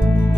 Bye.